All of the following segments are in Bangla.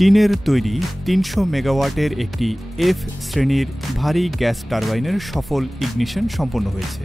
চীনের তৈরি তিনশো মেগাওয়াটের একটি এফ শ্রেণির ভারী গ্যাস টারবাইনের সফল ইগনিশন সম্পন্ন হয়েছে।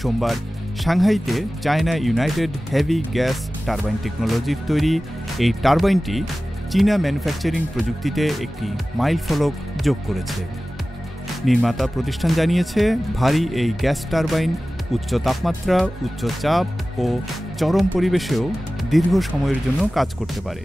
সোমবার সাংহাইতে China United Heavy Gas Turbine টেকনোলজির তৈরি এই টারবাইনটি চীনা ম্যানুফ্যাকচারিং প্রযুক্তিতে একটি মাইল ফলক যোগ করেছে। নির্মাতা প্রতিষ্ঠান জানিয়েছে, ভারী এই গ্যাস টারবাইন উচ্চ তাপমাত্রা, উচ্চ চাপ ও চরম পরিবেশেও দীর্ঘ সময়ের জন্য কাজ করতে পারে।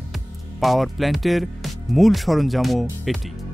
পাওয়ার প্ল্যান্টের মূল সরঞ্জামও এটি।